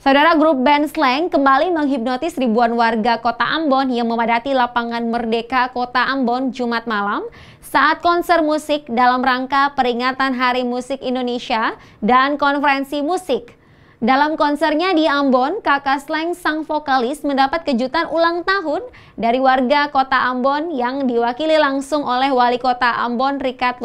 Saudara grup band Slang kembali menghipnotis ribuan warga kota Ambon yang memadati lapangan Merdeka kota Ambon Jumat malam saat konser musik dalam rangka peringatan Hari Musik Indonesia dan konferensi musik. Dalam konsernya di Ambon, kakak Slang sang vokalis mendapat kejutan ulang tahun dari warga kota Ambon yang diwakili langsung oleh wali kota Ambon Rikat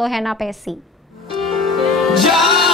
Lohena Pesi. Jauh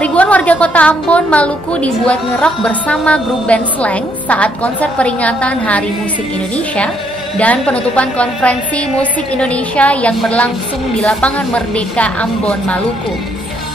Ribuan warga kota Ambon, Maluku dibuat ngerok bersama grup band Slang saat konser peringatan Hari Musik Indonesia dan penutupan konferensi musik Indonesia yang berlangsung di lapangan Merdeka Ambon, Maluku.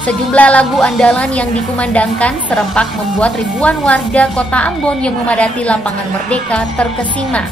Sejumlah lagu andalan yang dikumandangkan serempak membuat ribuan warga kota Ambon yang memadati lapangan Merdeka terkesima.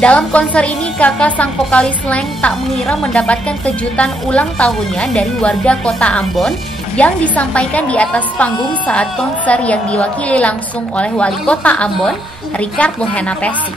Dalam konser ini, kakak sang vokalis Slang tak mengira mendapatkan kejutan ulang tahunnya dari warga kota Ambon yang disampaikan di atas panggung saat konser yang diwakili langsung oleh wali kota Ambon, Richard Mohena Pesi.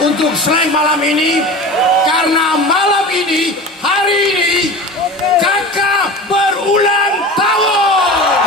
Untuk selain malam ini, karena malam ini, hari ini, kakak berulang tahun.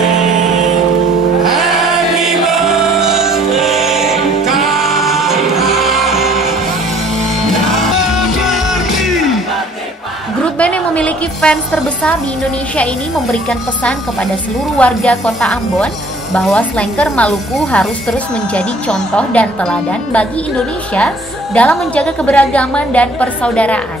Band yang memiliki fans terbesar di Indonesia ini memberikan pesan kepada seluruh warga kota Ambon bahwa Slanker Maluku harus terus menjadi contoh dan teladan bagi Indonesia dalam menjaga keberagaman dan persaudaraan.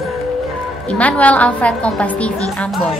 Immanuel Alfred Kompas TV Ambon.